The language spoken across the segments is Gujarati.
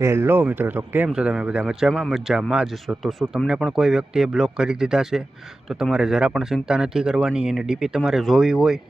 હેલો મિત્રો, તો કેમ છો તમે બધા? મજામાં? મજામાં જ છો. તો શું તમને પણ કોઈ વ્યક્તિએ બ્લોક કરી દીધા છે? તો તમારે જરા પણ ચિંતા નથી કરવાની, એને ડીપી તમારે જોવી હોય.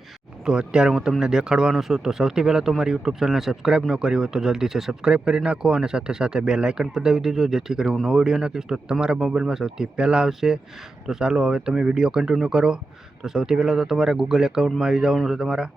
તો અત્યારે હું તમને દેખાડવાનો છું. તો સૌથી પહેલાં તો મારી યુટ્યુબ ચેનલને સબસ્ક્રાઇબ ન કરી હોય તો જલ્દીથી સબસ્ક્રાઇબ કરી નાખો અને સાથે સાથે બે લાઇકન પદાવી દેજો, જેથી કરી હું નવો વીડિયો નાખીશ. તો તમારા મોબાઈલમાં સૌથી પહેલાં આવશે. તો ચાલો હવે તમે વીડિયો કન્ટિન્યુ કરો. તો સૌથી પહેલાં તો તમારે ગૂગલ એકાઉન્ટમાં આવી જવાનું છે તમારા.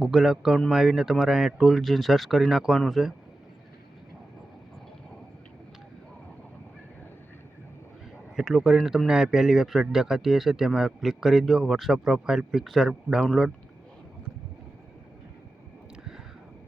ગૂગલ એકાઉન્ટમાં આવીને તમારે અહીંયા ટૂલ જીન સર્ચ કરી નાખવાનું છે. એટલું કરીને તમને આ પહેલી વેબસાઇટ દેખાતી હશે, તેમાં ક્લિક કરી દો વોટ્સઅપ પ્રોફાઇલ પિક્ચર ડાઉનલોડ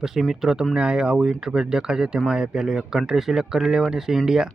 પછી મિત્રો, તમને આ આવું ઇન્ટરફેસ દેખાશે, તેમાં એ પહેલું એક કન્ટ્રી સિલેક્ટ કરી લેવાની છે ઇન્ડિયા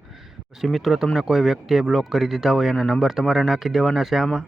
પછી મિત્રો, તમને કોઈ વ્યક્તિએ બ્લોક કરી દીધા હોય, એના નંબર તમારે નાખી દેવાના છે આમાં.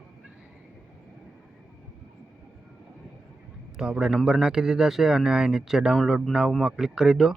તો આપણે નંબર નાખી દીધા છે, અને આ નીચે ડાઉનલોડ નાવમાં ક્લિક કરી દો.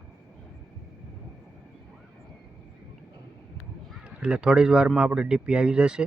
એટલે થોડી જ વારમાં આપણે ડીપી આવી જશે.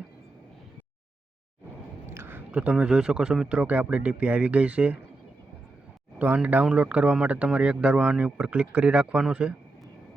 તો તમે જોઈ શકો છો મિત્રો કે આપણી ડીપી આવી ગઈ છે. તો આને ડાઉનલોડ કરવા માટે તમારે એક ધારો આની ઉપર ક્લિક કરી રાખવાનું છે.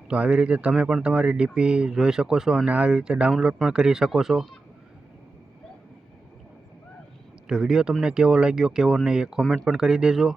તો આવી રીતે તમે પણ તમારી ડીપી જોઈ શકો છો અને આવી રીતે ડાઉનલોડ પણ કરી શકો છો. તો વીડિયો તમને કેવો લાગ્યો, કેવો નહીં એ કોમેન્ટ પણ કરી દેજો.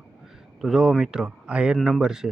તો જુઓ મિત્રો, આ એ નંબર છે.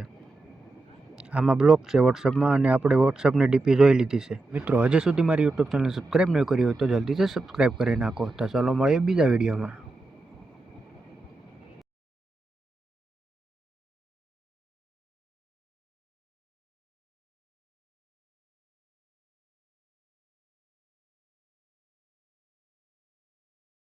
આમાં બ્લોક છે વોટ્સઅપમાં અને આપણે વોટ્સઅપની ડીપી જોઈ લીધી છે. મિત્રો, હજી સુધી મારી યુટ્યુબ ચેનલ સબસ્ક્રાઈબ ન કરી હોય તો જલ્દીથી સબસ્ક્રાઈબ કરી નાખો. તો ચાલો મળીએ બીજા વિડીયોમાં